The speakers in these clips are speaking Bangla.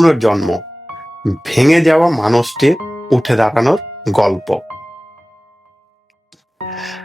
পুনর্জন্ম। ভেঙে যাওয়া মানুষটির উঠে দাঁড়ানোর গল্প।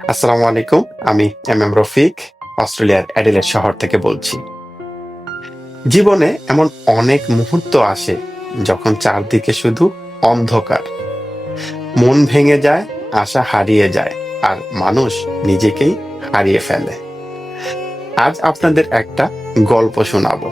আসসালামু আলাইকুম, আমি এম এম রফিক, অস্ট্রেলিয়ার অ্যাডিলেড শহর থেকে বলছি। জীবনে এমন অনেক মুহূর্ত আসে যখন চারদিকে শুধু অন্ধকার। মন ভেঙে যায়, আশা হারিয়ে যায়, আর মানুষ নিজেকেই হারিয়ে ফেলে। আজ আপনাদের একটা গল্প শোনাবো।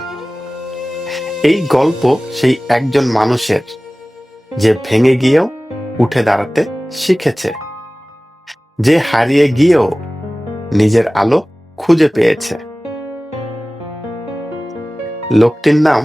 এই গল্প সেই একজন মানুষের যে ভেঙে গিয়েও উঠে দাঁড়াতে শিখেছে, যে হারিয়ে গিয়েও নিজের আলো খুঁজে পেয়েছে। লোকটির নাম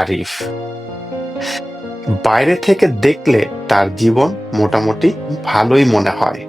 আরিফ। বাইরে থেকে দেখলে তার জীবন মোটামুটি ভালোই মনে হয়।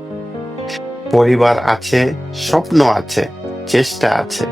পরিবার আছে, স্বপ্ন আছে, চেষ্টা আছে,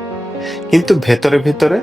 কিন্তু ভেতরে ভেতরে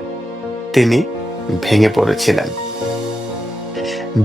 তিনি ভেঙে পড়েছিলেন।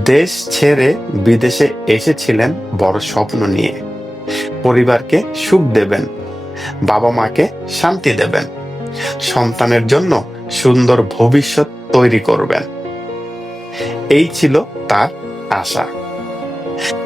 দেশ ছেড়ে বিদেশে এসেছিলেন বড় স্বপ্ন নিয়ে। পরিবারকে সুখ দেবেন বাবা মাকে শান্তি দেবেন, সন্তানের জন্য সুন্দর ভবিষ্যৎ তৈরি করবেন। এই ছিল তার আশা।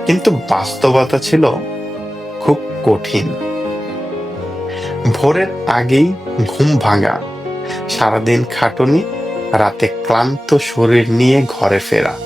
কিন্তু বাস্তবতা ছিল খুব কঠিন। ভোরের আগেই ঘুম ভাঙা, সারাদিন খাটুনি রাতে ক্লান্ত শরীর নিয়ে ঘরে ফেরা।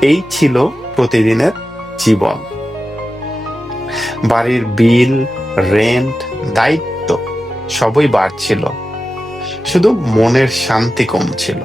এই ছিল প্রতিদিনের জীবন। বাড়ির বিল রেন্ট দায়িত্ব সবই বাড়ছিল। শুধু মনের শান্তি কম ছিল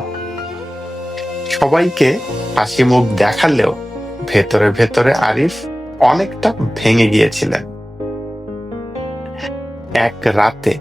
সবাইকে হাসি মুখ দেখালেও ভেতরে ভেতরে আরিফ অনেকটা ভেঙে গিয়েছিলেন। এক রাতে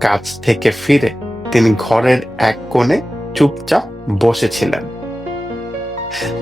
কাজ থেকে ফিরে তিনি ঘরের এক কোণে চুপচাপ বসেছিলেন।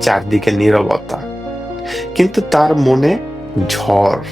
চারদিকে নীরবতা, কিন্তু তার মনে ঝড়।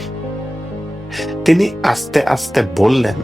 তিনি আস্তে আস্তে বললেন,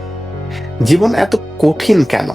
জীবন এত কঠিন কেন?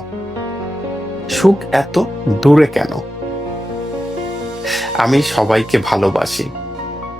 সুখ এত দূরে কেন? আমি সবাইকে ভালোবাসি,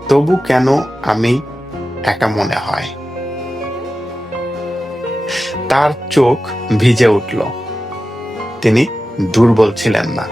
তবু কেন আমি একা মনে হয়? তার চোখ ভিজে উঠল। তিনি দুর্বল ছিলেন না।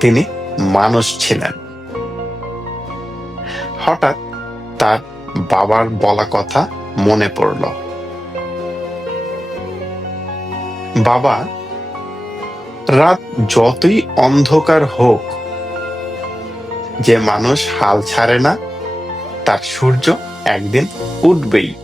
তিনি মানুষ ছিলেন। হঠাৎ তার বাবার বলা কথা মনে পড়ল। বাবা, রাত যতই অন্ধকার হোক, যে মানুষ হাল ছাড়ে না, তার সূর্য একদিন উঠবেই।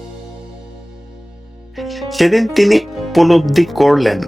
সেদিন তিনি উপলব্ধি করলেন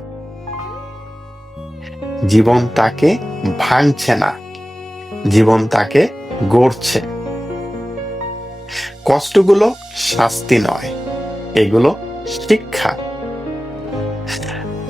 জীবন তাকে ভাঙছে না, জীবন তাকে গড়ছে। কষ্টগুলো শাস্তি নয়, এগুলো শিক্ষা।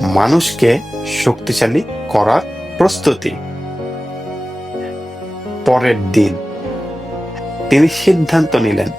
মানুষকে শক্তিশালী করার প্রস্তুতি। পরের দিন তিনি সিদ্ধান্ত নিলেন,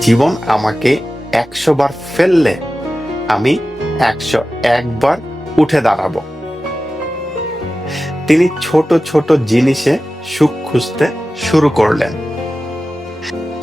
জীবন আমাকে একশো বার ফেললে আমি একশো একবার উঠে দাঁড়াবো। তিনি ছোট ছোট জিনিসে সুখ খুঁজতে শুরু করলেন।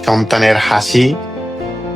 সন্তানের হাসি,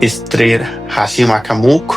স্ত্রীর হাসি মাখা মুখ,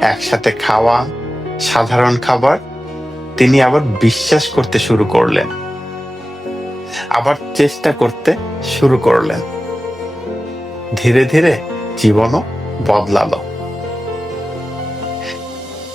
একসাথে খাওয়া, সাধারণ খাবার, তিনি আবার বিশ্বাস করতে শুরু করলেন। আবার চেষ্টা করতে শুরু করলেন। ধীরে ধীরে জীবনও বদলালো।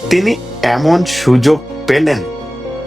তিনি এমন সুযোগ পেলেন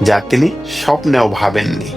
যা তিনি স্বপ্নেও ভাবেননি।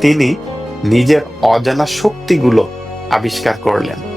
তিনি নিজের অজানা শক্তিগুলো আবিষ্কার করলেন।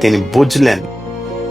তিনি বুঝলেন,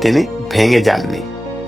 তিনি ভেঙে যাননি।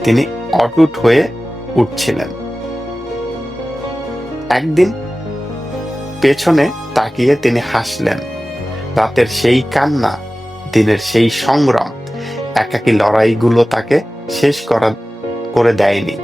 তিনি অটুট হয়ে উঠছিলেন। একদিন পেছনে তাকিয়ে তিনি হাসলেন। রাতের সেই কান্না, দিনের সেই সংগ্রাম, একাকী লড়াইগুলো তাকে শেষ করা, করে দেয়নি।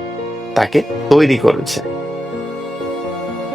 তাকে তৈরি করেছে।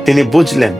তিনি বুঝলেন,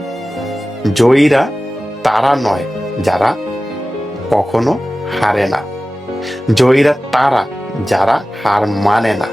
জয়ীরা তারা নয়, যারা কখনো হারে না। জয়ীরা তারা, যারা হার মানে না।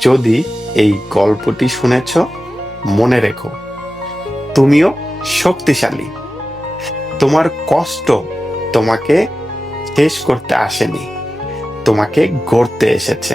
যদি এই গল্পটি শুনেছ, মনে রেখো, তুমিও শক্তিশালী। তোমার কষ্ট তোমাকে শেষ করতে আসেনি, তোমাকে গড়তে এসেছে।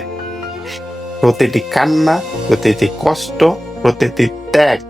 প্রতিটি কান্না, প্রতিটি কষ্ট, প্রতিটি ত্যাগ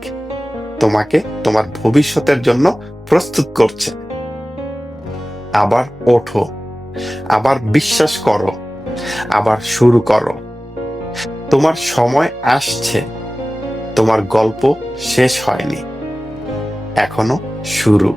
তোমাকে তোমার ভবিষ্যতের জন্য প্রস্তুত করছে। আবার ওঠো, আবার বিশ্বাস করো, আবার শুরু করো। তোমার সময় আসছে, তোমার গল্প শেষ হয়নি, এখনও শুরু।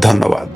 ধন্যবাদ।